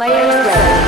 Players ready.